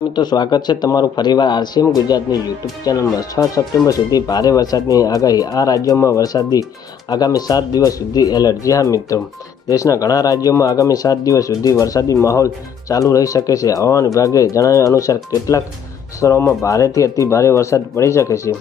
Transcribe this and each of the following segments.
મિત્રો, સ્વાગત છે તમારું ફરીવાર આરસીએમ ગુજરાતની યુટ્યુબ ચેનલમાં. છ સપ્ટેમ્બર સુધી ભારે વરસાદની આગાહી. આ રાજ્યોમાં વરસાદી આગામી સાત દિવસ સુધી એલર્ટ. જી હા, મિત્રો. દેશના ઘણા રાજ્યોમાં આગામી સાત દિવસ સુધી વરસાદી માહોલ ચાલુ રહી શકે છે. હવામાન વિભાગે જણાવ્યા અનુસાર કેટલાક સ્થળોમાં ભારેથી અતિ ભારે વરસાદ પડી શકે છે.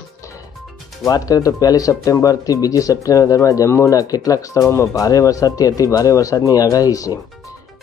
વાત કરીએ તો પહેલી સપ્ટેમ્બરથી બીજી સપ્ટેમ્બર દરમિયાન જમ્મુના કેટલાક સ્થળોમાં ભારે વરસાદથી અતિ ભારે વરસાદની આગાહી છે.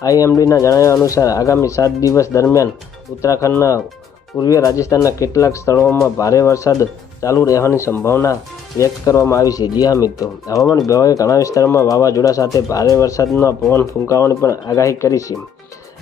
આઈએમડીના જણાવ્યા અનુસાર આગામી સાત દિવસ દરમિયાન ઉત્તરાખંડના પૂર્વીય રાજસ્થાનના કેટલાક સ્થળોમાં ભારે વરસાદ ચાલુ રહેવાની સંભાવના વ્યક્ત કરવામાં આવી છે. જી હા, મિત્રો. હવામાન વિભાગે ઘણા વિસ્તારોમાં વાવાઝોડા સાથે ભારે વરસાદના પવન ફૂંકાવાની પણ આગાહી કરી છે.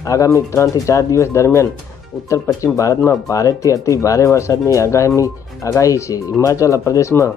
આગામી ત્રણથી ચાર દિવસ દરમિયાન ઉત્તર પશ્ચિમ ભારતમાં ભારેથી અતિ ભારે વરસાદની આગાહી આગાહી છે. હિમાચલ પ્રદેશમાં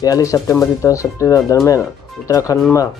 પહેલી સપ્ટેમ્બરથી ત્રણ સપ્ટેમ્બર દરમિયાન, ઉત્તરાખંડમાં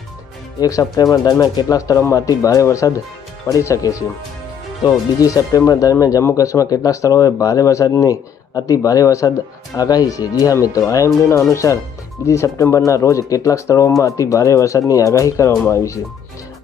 એક સપ્ટેમ્બર દરમિયાન કેટલાક સ્થળોમાં અતિ ભારે વરસાદ પડી શકે છે. તો બીજી સપ્ટેમ્બર દરમિયાન જમ્મુ કાશ્મીરમાં કેટલાક સ્થળોએ ભારે વરસાદની અતિ ભારે વરસાદ આગાહી છે. જી હા મિત્રો, આઈએમડીના અનુસાર બીજી સપ્ટેમ્બરના રોજ કેટલાક સ્થળોમાં અતિ ભારે વરસાદની આગાહી કરવામાં આવી છે.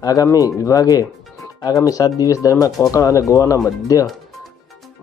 આગામી વિભાગે આગામી સાત દિવસ દરમિયાન કોકણ અને ગોવાના મધ્ય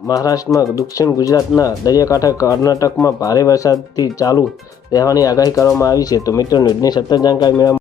મહારાષ્ટ્રમાં, દક્ષિણ ગુજરાતના દરિયાકાંઠે, કર્ણાટકમાં ભારે વરસાદથી ચાલુ રહેવાની આગાહી કરવામાં આવી છે. તો મિત્રો, ન્યૂઝની સતત જાણકારી મેળવવા